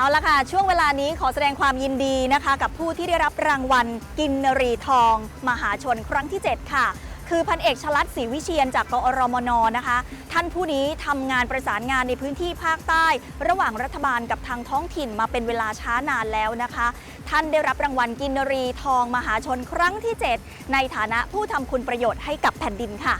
เอาละค่ะ ช่วงเวลานี้ขอแสดงความยินดีนะคะ กับผู้ที่ได้รับรางวัลกินนรีทอง มหาชนครั้งที่ 7 ค่ะ คือพันเอกชลัดศรีวิเชียนจากกอรมนนะคะ ท่านผู้นี้ทำงานประสานงานในพื้นที่ภาคใต้ ระหว่างรัฐบาลกับทางท้องถิ่นมาเป็นเวลาช้านานแล้วนะคะ ท่านได้รับรางวัลกินนรีทอง มหาชนครั้งที่ 7 ในฐานะผู้ทำคุณประโยชน์ให้กับแผ่นดินค่ะ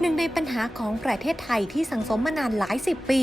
หนึ่งในปัญหาของประเทศไทยที่สังสมมานานหลายสิบปี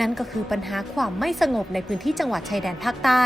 นั่นก็คือปัญหาความไม่สงบในพื้นที่จังหวัดชายแดนภาคใต้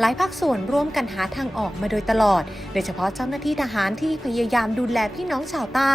หลายภาคส่วนร่วมกันหาทางออกมาโดยตลอด โดยเฉพาะเจ้าหน้าที่ทหารที่พยายามดูแลพี่น้องชาวใต้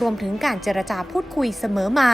รวมถึงการเจรจาพูดคุยเสมอมา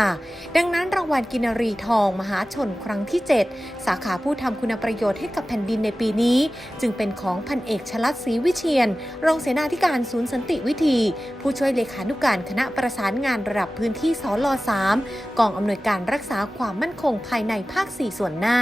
ดังนั้นรางวัลกินรีทองมหาชนครั้งที่ 7 สาขาผู้ทำคุณประโยชน์ให้กับแผ่นดินในปีนี้ จึงเป็นของพันเอกชลัดศรีวิเชียน รองเสนาธิการศูนย์สันติวิธี ผู้ช่วยเลขานุการคณะประสานงานระดับพื้นที่สลอ3กองอำนวยการรักษาความมั่นคงภายในภาค 4 ส่วนหน้า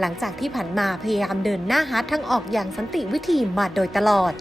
หลังจากที่ผ่านมาพยายามเดินหน้าหาทางออกอย่างสันติวิธีมาโดยตลอด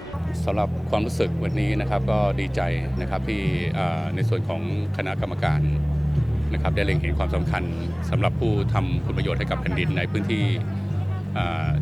สำหรับความรู้สึกวันนี้นะครับก็ดีใจนะครับที่ในส่วนของคณะกรรมการนะครับได้เล็งเห็นความสำคัญสำหรับผู้ทำคุณประโยชน์ให้กับแผ่นดินในพื้นที่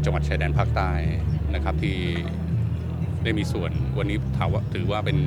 จังหวัดชายแดนภาคใต้นะครับที่ ได้มีส่วนวันนี้ถาว่าถือว่าเป็น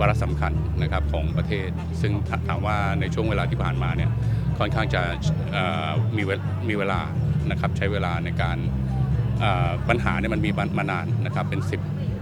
วาระสำคัญนะครับของประเทศ ซึ่งถามว่าในช่วงเวลาที่ผ่านมาเนี่ยค่อนข้างจะมีเวมีเวลานะครับใช้เวลาในการปัญหาเนี่ยมันมีมานานนะครับเป็น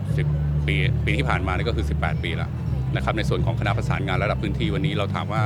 10 10 ปีปีที่ผ่านมานี่ก็คือ 18 ปีแล้วนะครับในส่วนของคณะประสานงานระดับพื้นที่วันนี้เราถามว่า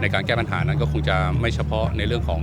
ในการแก้ปัญหานั้นก็คงจะไม่เฉพาะในเรื่องของ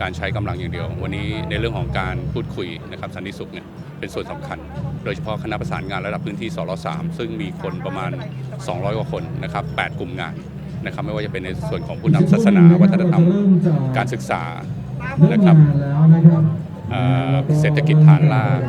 การใช้กำลังอย่างเดียว วันนี้ในเรื่องของการพูดคุยนะครับสันติสุขเนี่ย เป็นส่วนสำคัญ โดยเฉพาะคณะประสานงานระดับพื้นที่สร3ซึ่งมีคนประมาณ 200 กว่าคนนะครับ8กลุ่มงานนะครับไม่ว่าจะเป็นในส่วนของผู้นำศาสนาวัฒนธรรมการศึกษานะครับเศรษฐกิจฐานราก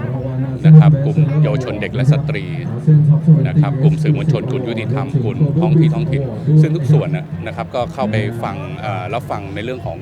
นะครับ กลุ่มเยาวชนเด็กและสตรีนะครับ กลุ่มสื่อมวลชนกลุ่มยุติธรรมกลุ่มท้องที่ท้องถิ่นซึ่งทุกส่วนนะครับก็เข้าไปฟังรับฟังในเรื่องของ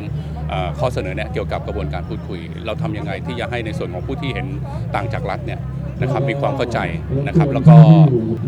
ข้อเสนอแนะเกี่ยวกับกระบวนการพูดคุย เราทำยังไงที่จะให้ในส่วนของผู้ที่เห็นต่างจากรัฐเนี่ยนะครับมีความเข้าใจนะครับ แล้วก็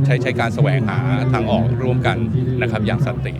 ใช้ใช้การแสวงหาทางออกร่วมกันนะครับอย่างสันติ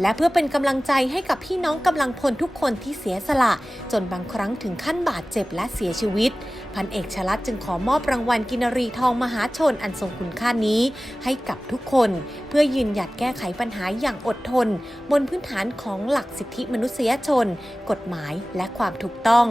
และเพื่อเป็นกำลังใจให้กับพี่น้องกำลังพลทุกคนที่เสียสละ จนบางครั้งถึงขั้นบาดเจ็บและเสียชีวิต พันเอกชลัดจึงขอมอบรางวัลกินรีทองมหาชนอันทรงคุณค่านี้ ให้กับทุกคน เพื่อยืนหยัดแก้ไขปัญหาอย่างอดทน บนพื้นฐานของหลักสิทธิมนุษยชน กฎหมายและความถูกต้อง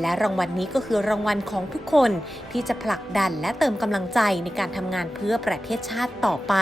และรางวัลนี้ก็คือรางวัลของทุกคนที่จะผลักดันและเติมกำลังใจในการทำงานเพื่อประเทศชาติต่อไป